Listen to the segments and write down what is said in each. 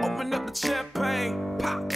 Open up the champagne, pop.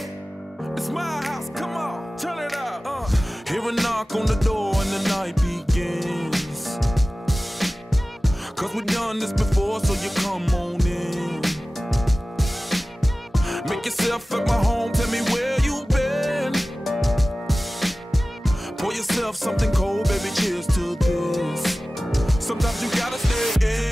It's my house, come on, turn it up. Uh. Hear a knock on the door and the night begins. Cause we've done this before, so you come on in. Make yourself at my home, tell me where you've been. Pour yourself something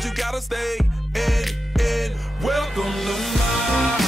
Sometimes you gotta stay in, in. Welcome to my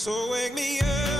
So wake me up